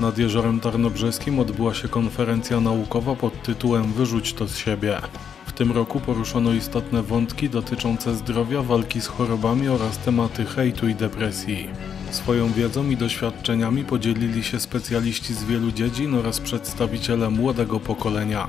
Nad jeziorem Tarnobrzeskim odbyła się konferencja naukowa pod tytułem Wyrzuć to z siebie. W tym roku poruszono istotne wątki dotyczące zdrowia, walki z chorobami oraz tematy hejtu i depresji. Swoją wiedzą i doświadczeniami podzielili się specjaliści z wielu dziedzin oraz przedstawiciele młodego pokolenia.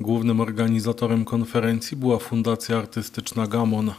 Głównym organizatorem konferencji była Fundacja Artystyczna Gamon,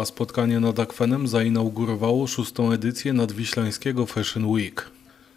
a spotkanie nad akwenem zainaugurowało szóstą edycję nadwiślańskiego Fashion Week.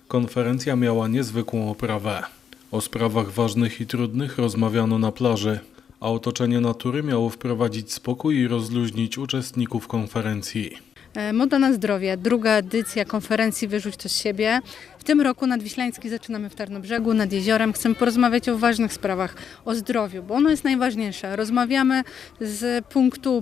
Konferencja miała niezwykłą oprawę. O sprawach ważnych i trudnych rozmawiano na plaży, a otoczenie natury miało wprowadzić spokój i rozluźnić uczestników konferencji. E, Moda na zdrowie, druga edycja konferencji Wyrzuć to z siebie. W tym roku Nadwiślański zaczynamy w Tarnobrzegu, nad jeziorem. Chcemy porozmawiać o ważnych sprawach, o zdrowiu, bo ono jest najważniejsze. Rozmawiamy z punktu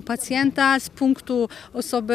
pacjenta, z punktu osoby,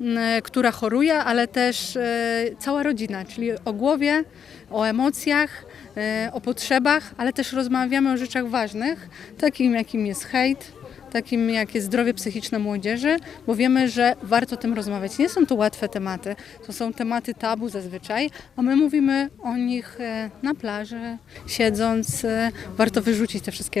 m, która choruje, ale też e, cała rodzina, czyli o głowie, o emocjach, e, o potrzebach, ale też rozmawiamy o rzeczach ważnych, takim jakim jest hejt, takim jak jest zdrowie psychiczne młodzieży, bo wiemy, że warto o tym rozmawiać. Nie są to łatwe tematy, to są tematy tabu zazwyczaj, a my mówimy o nich e, na plaży, siedząc. e, Warto wyrzucić te wszystkie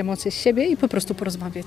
emocje z siebie i po prostu porozmawiać.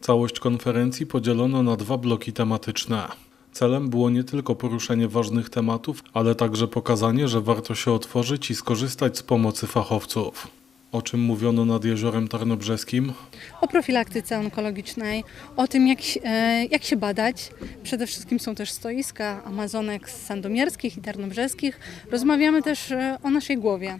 Całość konferencji podzielono na dwa bloki tematyczne. Celem było nie tylko poruszenie ważnych tematów, ale także pokazanie, że warto się otworzyć i skorzystać z pomocy fachowców. O czym mówiono nad jeziorem Tarnobrzeskim? o profilaktyce onkologicznej, o tym, jak, e, jak się badać. Przede wszystkim są też stoiska Amazonek sandomierskich i tarnobrzeskich. Rozmawiamy też e, o naszej głowie,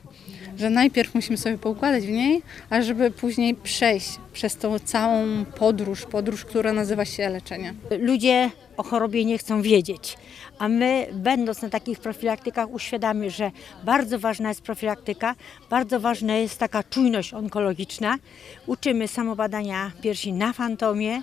że najpierw musimy sobie poukładać w niej, a żeby później przejść przez tą całą podróż, podróż, która nazywa się leczenie. ludzie o chorobie nie chcą wiedzieć. A my, będąc na takich profilaktykach, uświadamy, że bardzo ważna jest profilaktyka, bardzo ważna jest taka czujność onkologiczna. Uczymy samobadania piersi na fantomie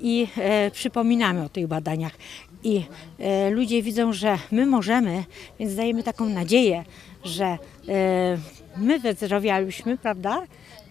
i e, przypominamy o tych badaniach. I e, ludzie widzą, że my możemy, więc dajemy taką nadzieję, że e, my wyzdrowialiśmy, prawda?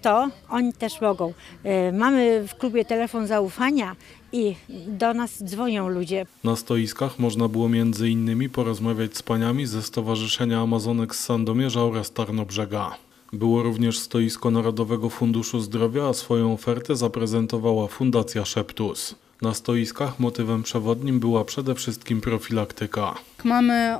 to oni też mogą. E, Mamy w klubie telefon zaufania i do nas dzwonią ludzie. Na stoiskach można było między innymi porozmawiać z paniami ze Stowarzyszenia Amazonek z Sandomierza oraz Tarnobrzega. Było również stoisko Narodowego Funduszu Zdrowia, a swoją ofertę zaprezentowała Fundacja Szeptus. Na stoiskach motywem przewodnim była przede wszystkim profilaktyka. Mamy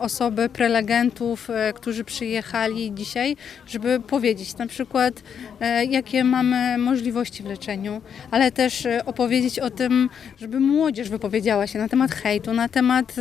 osoby, prelegentów, e, którzy przyjechali dzisiaj, żeby powiedzieć na przykład, e, jakie mamy możliwości w leczeniu, ale też e, opowiedzieć o tym, żeby młodzież wypowiedziała się na temat hejtu, na temat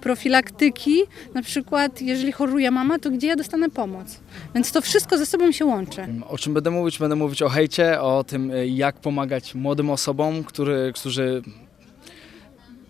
profilaktyki. Na przykład, jeżeli choruje mama, to gdzie ja dostanę pomoc? Więc to wszystko ze sobą się łączy. O czym będę mówić? Będę mówić o hejcie, o tym, jak pomagać młodym osobom, który, którzy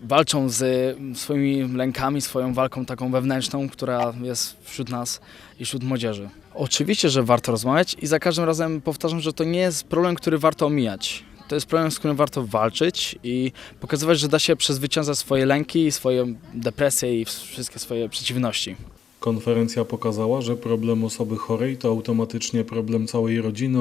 walczą z y, swoimi lękami, swoją walką taką wewnętrzną, która jest wśród nas i wśród młodzieży. Oczywiście, że warto rozmawiać i za każdym razem powtarzam, że to nie jest problem, który warto omijać. To jest problem, z którym warto walczyć i pokazywać, że da się przezwyciężać swoje lęki, swoje depresje i wszystkie swoje przeciwności. Konferencja pokazała, że problem osoby chorej to automatycznie problem całej rodziny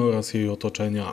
oraz jej otoczenia.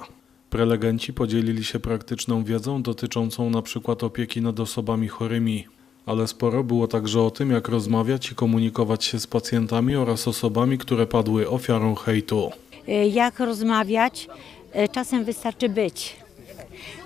Prelegenci podzielili się praktyczną wiedzą dotyczącą np. opieki nad osobami chorymi, ale sporo było także o tym, jak rozmawiać i komunikować się z pacjentami oraz osobami, które padły ofiarą hejtu. E, Jak rozmawiać? E, Czasem wystarczy być.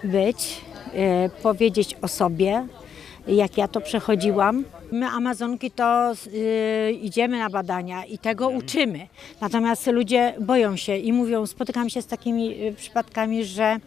Być, e, powiedzieć o sobie, jak ja to przechodziłam. My, Amazonki, to y, idziemy na badania i tego uczymy. Natomiast ludzie boją się i mówią, spotykam się z takimi y, przypadkami, że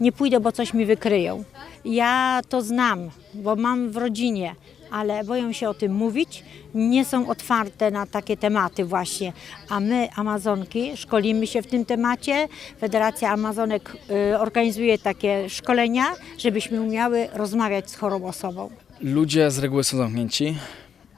nie pójdę, bo coś mi wykryją. Ja to znam, bo mam w rodzinie, ale boją się o tym mówić, nie są otwarte na takie tematy właśnie. A my, Amazonki, szkolimy się w tym temacie. Federacja Amazonek y, organizuje takie szkolenia, żebyśmy umiały rozmawiać z chorą osobą. Ludzie z reguły są zamknięci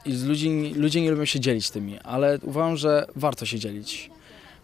i ludzi, ludzie nie lubią się dzielić tymi, ale uważam, że warto się dzielić.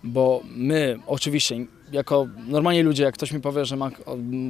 Bo my, oczywiście, jako normalni ludzie, jak ktoś mi powie, że ma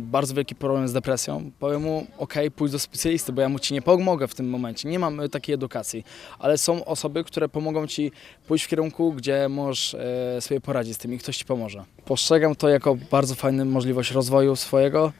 bardzo wielki problem z depresją, powiem mu, ok, pójdź do specjalisty, bo ja mu ci nie pomogę w tym momencie. Nie mam e, takiej edukacji, ale są osoby, które pomogą ci pójść w kierunku, gdzie możesz e, sobie poradzić z tym i ktoś ci pomoże. Postrzegam to jako bardzo fajną możliwość rozwoju swojego,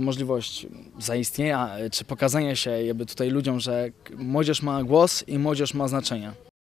możliwość zaistnienia, e, czy pokazania się jakby tutaj ludziom, że młodzież ma głos i młodzież ma znaczenie.